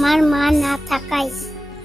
আমার মা না থাকায়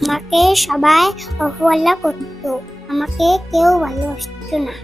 আমাকে সবাই অবহেলা করতো। আমাকে কেউ ভালোবাসতো না।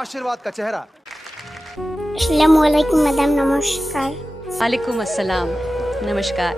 आशीर्वाद का चेहरा আসসালামু আলাইকুম ম্যাডাম নমস্কার वालेकुम अस्सलाम नमस्कार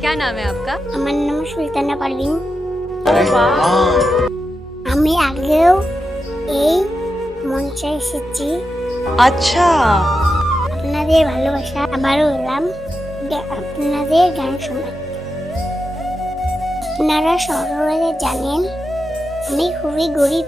क्या नाम है आपका আমার নাম সুলতানা পারভিন আমি আগেও এই মঞ্চে এসেছি अच्छा আপনাদের ভালোবাসা আবারও এলাম গে- আপনাদের গান শোনাতে আপনারা সকলে জানেন আমি খুবই গরিব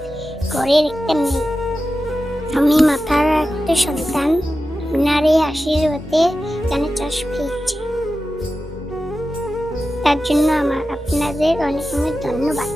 ঘরের একটা মেয়ে আমি মাথার একটা সন্তান আপনার এই আশীর্বাদে গানে চাষ পেয়েছে তার জন্য আমার আপনাদের অনেক অনেক ধন্যবাদ।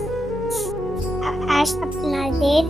আজ আপনাদের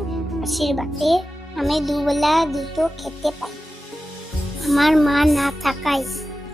আশীর্বাদে আমি দুবেলা দুটো খেতে পাই। আমার মা না থাকায়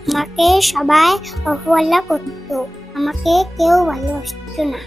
আমাকে সবাই অবহেলা করতো, আমাকে কেউ ভালোবাসতো না।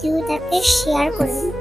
কেউ তাকে শেয়ার করুন।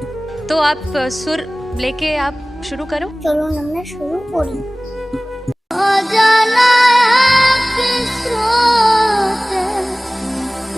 तो आप अ, सुर लेके आप शुरू करो চলুন আমরা শুরু করি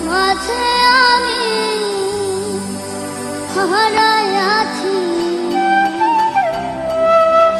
মাঝে আমি হারায়াছি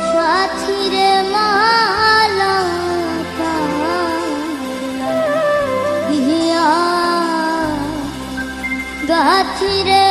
সাথীরে মালা হিয়া গাছিরে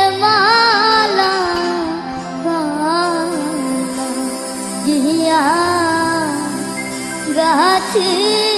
গাছি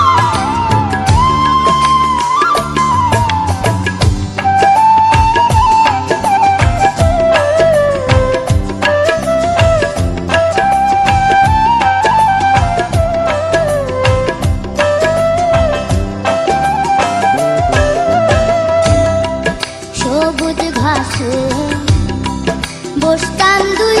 বসতাম দুই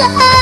Cause I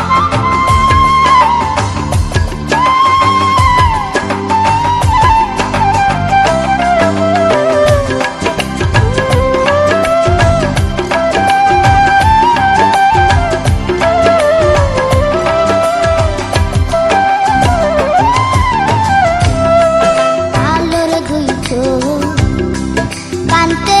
cante